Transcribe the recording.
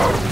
Oh!